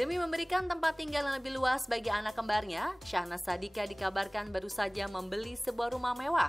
Demi memberikan tempat tinggal yang lebih luas bagi anak kembarnya, Syahnas Sadika dikabarkan baru saja membeli sebuah rumah mewah.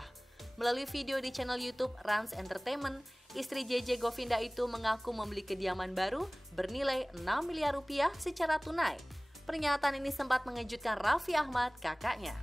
Melalui video di channel YouTube Rans Entertainment, istri JJ Govinda itu mengaku membeli kediaman baru bernilai 6 miliar rupiah secara tunai. Pernyataan ini sempat mengejutkan Raffi Ahmad, kakaknya.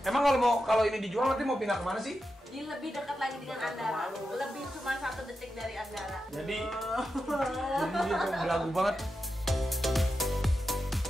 Emang kalau mau kalau ini dijual nanti mau pindah ke mana sih? Ini lebih dekat lagi dengan Andara. Lebih cuma satu detik dari Andara. Jadi ini belagu banget.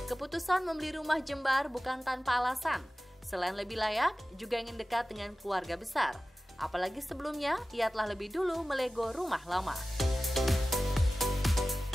Keputusan membeli rumah jembar bukan tanpa alasan. Selain lebih layak, juga ingin dekat dengan keluarga besar. Apalagi sebelumnya, ia telah lebih dulu melego rumah lama.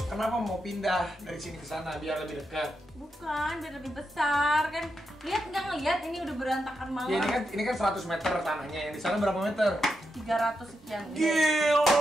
Kenapa mau pindah dari sini ke sana biar lebih dekat? Bukan, biar lebih besar kan. Lihat nggak ngeliat ini udah berantakan Ya banget. ini kan ini kan 100 meter tanahnya, yang di sana berapa meter? 300 sekian. Gila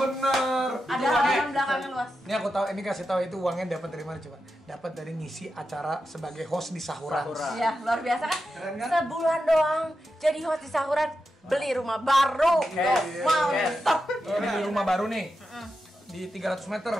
bener. Ada halaman belakangnya luas. Ini aku tahu, ini kasih tahu itu uangnya dapat dari mana coba? Dapat dari ngisi acara sebagai host di sahuran. Ya, luar biasa kan? Keren kan? Sebulan doang jadi host di sahuran, beli rumah baru. Iya, Tuh, Mantap. Ini beli rumah baru nih di 300 meter.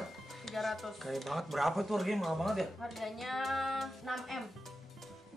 300. Kayak banget berapa tuh harganya mahal banget ya? Harganya 6M.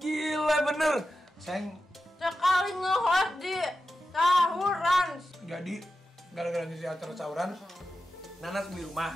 Gila bener. Sayang Sekali nge-host di sahuran. jadi gara-gara ngisi acara sahuran, Nanas beli rumah.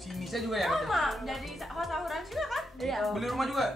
Si Nisa juga ya? Sama, jadi host sahuran juga kan? Iya. Beli rumah juga?